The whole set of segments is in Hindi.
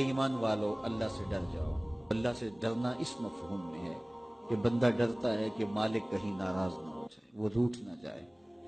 ईमान वालो, अल्लाह से डर जाओ। अल्लाह से डरना इस मफहूम में है कि बंदा डरता है कि मालिक कहीं नाराज़ ना हो जाए, वो रूठ ना जाए।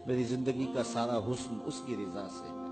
मेरी ज़िंदगी का सारा हुस्न उसकी रिजा से है।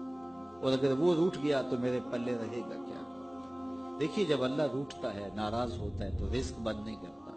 और अगर वो रूठ गया तो मेरे पल्ले रहेगा क्या? देखिए, जब अल्लाह रूठता है, नाराज़ होता है तो रिस्क बंद नहीं करता।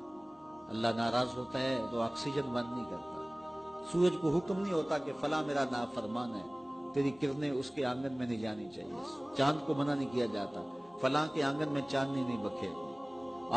अल्लाह नाराज़ होता है तो ऑक्सीजन बंद नहीं करता। सूरज को हुक्म नहीं होता कि फला मेरा नाफरमान है। तेरी किरणें उसके आँगन में नहीं जानी चाहिए। चाँद को मना नहीं किया जाता। फला के आँगन में चांदनी नहीं बखेरती।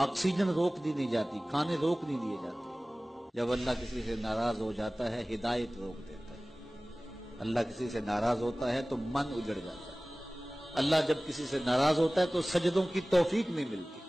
ऑक्सीजन रोक दी नहीं जाती, खाने रोक नहीं दिए जाते। जब अल्लाह किसी से नाराज़ हो जाता है, हिदायत रोक देता है। अल्लाह किसी से नाराज़ होता है तो मन उजड़ जाता है। अल्लाह जब किसी से नाराज़ होता है तो सजदों की तोफीक नहीं मिलती।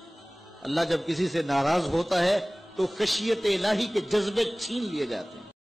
अल्लाह जब किसी से नाराज़ होता है तो खशियत इलाही के जज्बे छीन लिए जाते हैं।